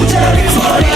Today is my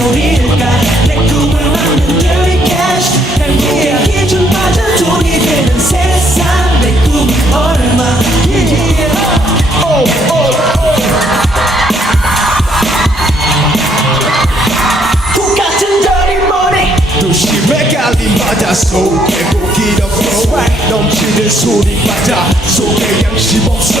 속에 고기력고 넘치는 소리마다 속에 양심 없어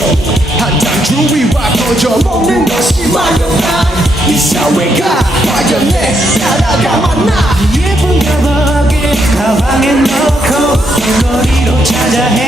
한탕 주위와 거저 먹는 것이 마녀가 이 사회가 과연내 나라가 만나 예쁜 가방에 가방에 넣고 거리로 찾아 해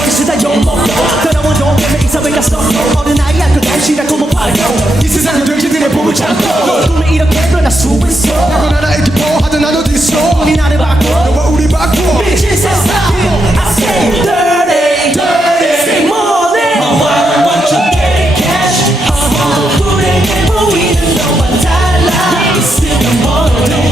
그것이 다 욕먹고 더러운 동네는 이 사회가 썩고 어느 나이 안 그게 시라고 못 팔고 이 세상은 돼지들의 몸을 잡고